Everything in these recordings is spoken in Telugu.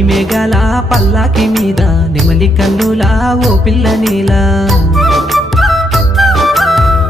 మేఘాల పల్లాకి మీద నెమలి కన్నులా ఓ పిల్ల నీలా.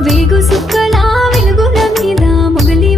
వేగు సుక్కల వెలుగుల మీద మొగలి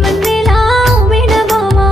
వేణబావా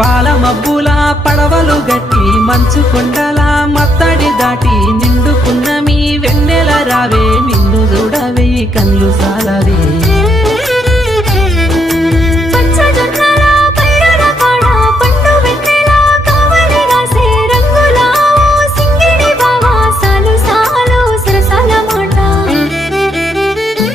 పాల మబ్బుల పడవలు గట్టి మంచు కొండల మత్తడి దాటి నిండుకున్న మీ వెన్నెల రావే నిన్ను చూడవే కళ్ళు సాలవే.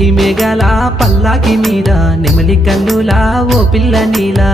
నీలి మేఘాల పల్లాకి మీద నెమలి కన్నులా ఓ పిల్ల నీలా.